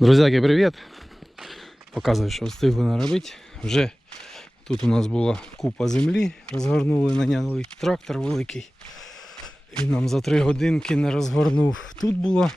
Друзяки, привіт! Показую, що встигли наробити. Вже тут у нас була купа землі, розгорнули, наняли трактор великий. Він нам за три годинки не розгорнув. Тут було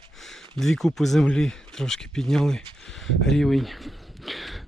дві купи землі, трошки підняли рівень.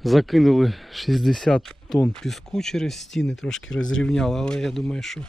Закинули 60 тонн піску через стіни, трошки розрівняли, але я думаю, що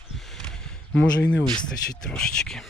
може і не вистачить трошечки.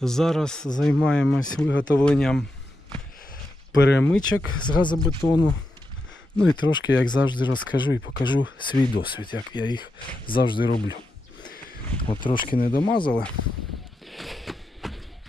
Зараз займаємось виготовленням перемичок з газобетону. Ну і трошки, як завжди, розкажу і покажу свій досвід, як я їх завжди роблю. От трошки не домазали.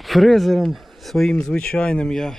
Фрезером своїм звичайним я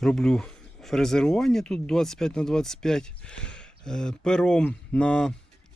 роблю фрезерування тут 25 на 25 Е, пером на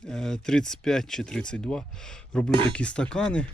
е, 35 чи 32 роблю такі стакани.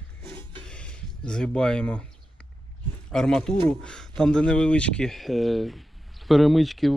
Згибаємо арматуру, там де невеличкі перемички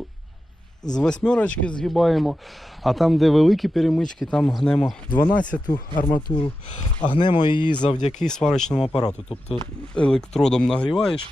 з восьмерочки згибаємо, а там, де великі перемички, там гнемо 12-ту арматуру, а гнемо її завдяки сварочному апарату. Тобто електродом нагріваєш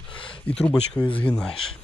і трубочкою згинаєш.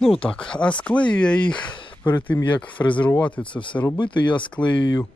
Ну так, а склею я їх перед тим як фрезерувати це все робити, я склеюю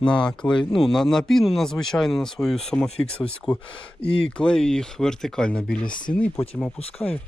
на клей, ну, на, на піну на звичайну, на свою самофіксовську, і клею їх вертикально біля стіни, потім опускаю.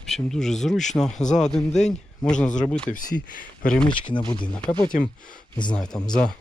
В общем, дуже зручно. За один день можна зробити всі перемички на будинок, а потім, не знаю, там за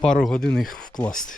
пару годин їх вкласти.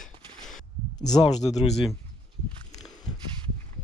Завжди, друзі,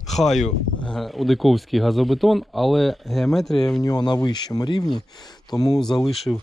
хаю е, Удиковський газобетон, але геометрія в нього на вищому рівні, тому залишив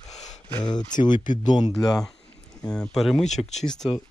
е, цілий піддон для е, перемичок чисто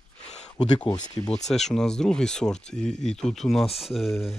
Удиковський, бо це ж у нас другий сорт, і, і тут у нас е,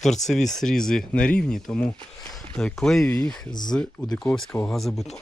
торцеві срізи на рівні, тому е, клею їх з Удиковського газобетону.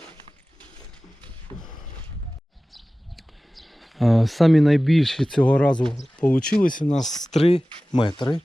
Е, Самі найбільші цього разу вийшли у нас 3 метри.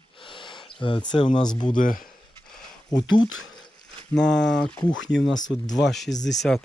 Е, Це у нас буде отут на кухні. У нас тут 2,60 е,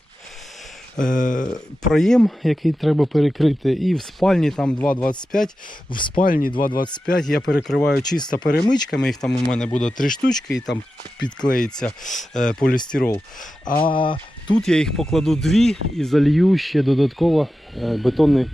проєм, який треба перекрити. І в спальні там 2,25. В спальні 2,25 я перекриваю чисто перемичками. Їх там у мене буде три штучки і там підклеїться е, полістирол. А тут я їх покладу дві і залью ще додатково е, бетонний,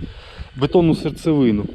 бетонну серцевину.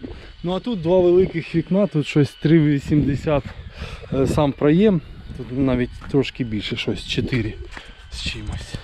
Ну а тут два великих вікна, тут щось 3,80 е, сам проєм, тут навіть трошки більше, щось 4 з чимось.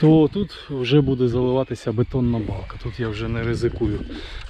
То тут вже буде заливатися бетонна балка. Тут я вже не ризикую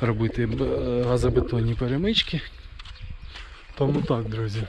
робити е, газобетонні перемички. Тому так, друзі.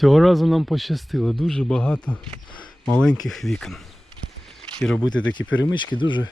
Цього разу нам пощастило дуже багато маленьких вікон. І робити такі перемички дуже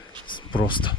просто.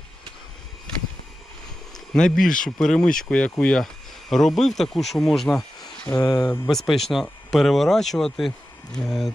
Найбільшу перемичку, яку я робив, таку, що можна е, безпечно переворачувати,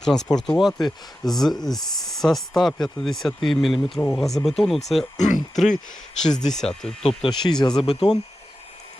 транспортувати з, з 150 мм газобетону це 3,60. Тобто 6 газобетон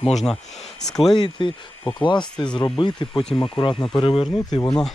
можна склеїти, покласти, зробити, потім акуратно перевернути і вона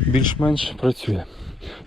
більш-менш працює.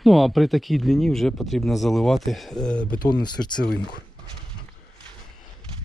Ну а при такій длині вже потрібно заливати е, бетонну серцевинку.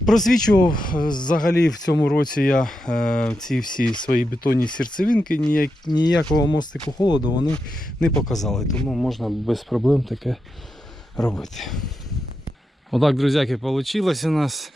Просвічував е, взагалі в цьому році я е, ці всі свої бетонні серцевинки, ніяк, ніякого мостику холоду вони не показали, тому можна без проблем таке робити. Отак, друзяки, вийшло у нас.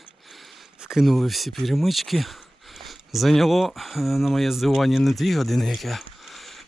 Вкинули всі перемички. Зайняло е, на моє здивування не 2 години, як я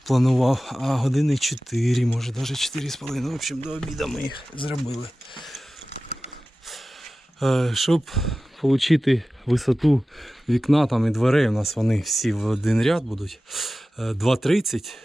планував, а години 4, може навіть 4,5. В общем, до обіду ми їх зробили. Щоб отримати висоту вікна там і дверей, у нас вони всі в один ряд будуть. е, 2,30.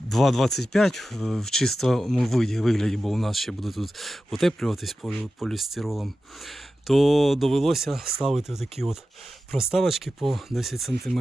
2,25 в- чистому вигляді, бо у нас ще буде тут утеплюватись полі- полістиролом, то довелося ставити такі от проставочки по 10 см.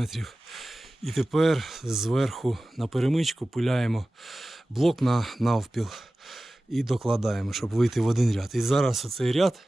І тепер зверху на перемичку пиляємо блок на навпіл і докладаємо, щоб вийти в один ряд. І зараз оцей ряд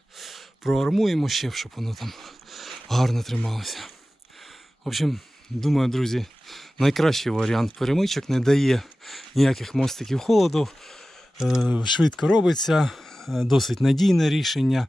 проармуємо ще, щоб воно там гарно трималося. В общем, думаю, друзі, найкращий варіант перемичок не дає ніяких мостиків холоду. Е, Швидко робиться, е, досить надійне рішення.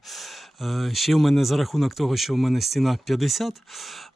Е, Ще в мене за рахунок того, що в мене стіна 50,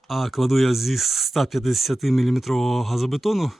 а кладу я зі 150 мм газобетону.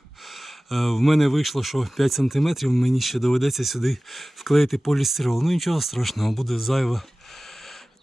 В мене вийшло, що 5 см мені ще доведеться сюди вклеїти полістирол. Ну нічого страшного, буде зайве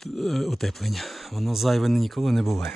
е, утеплення. Воно зайве ніколи не буває.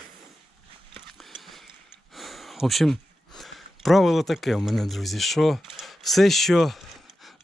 В общем, правило таке у мене, друзі, що все, що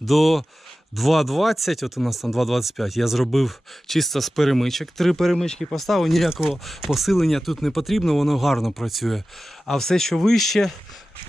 до 2,20, от у нас там 2,25, я зробив чисто з перемичок. Три перемички поставив, ніякого посилення тут не потрібно, воно гарно працює. А все, що вище,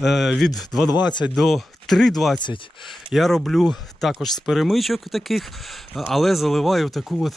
е, від 2,20 до 3,20, я роблю також з перемичок таких, але заливаю таку от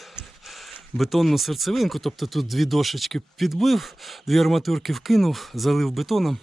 бетонну серцевинку. Тобто тут дві дошечки підбив, дві арматурки вкинув, залив бетоном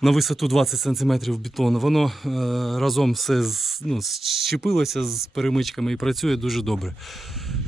на висоту 20 см бетону. Воно е, разом все з- ну, зчепилося з перемичками і працює дуже добре.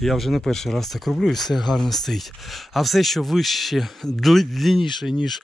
Я вже не перший раз так роблю і все гарно стоїть. А все, що вище, длинніше, ніж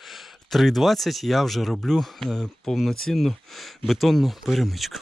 3,20, я вже роблю е, повноцінну бетонну перемичку.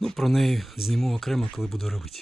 Ну, про неї зніму окремо, коли буду робити.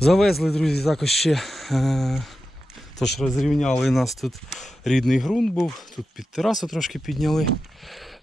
Завезли, друзі, також ще. Е, тож розрівняли нас тут рідний ґрунт був, тут під терасу трошки підняли.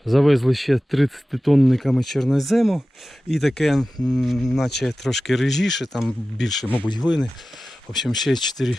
Завезли ще 30 тонниками чорнозему і таке, наче трошки рижіше, там більше, мабуть, глини. В общем, ще 4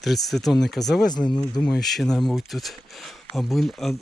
30 тонника завезли. Ну, думаю, ще, мабуть, тут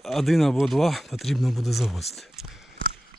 один або два потрібно буде завозити.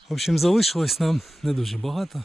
В общем, залишилось нам не дуже багато.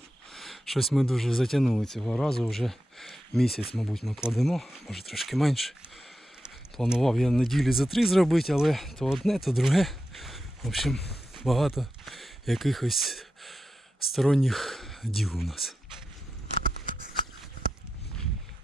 Щось ми дуже затягнули цього разу. Вже місяць, мабуть, ми кладемо, може трошки менше. Планував я неділі за три зробити, але то одне, то друге. В общем, багато якихось сторонніх діл у нас.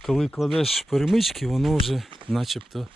Коли кладеш перемички, воно вже начебто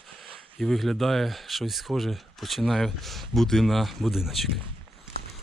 і виглядає щось схоже, починає бути на будиночок.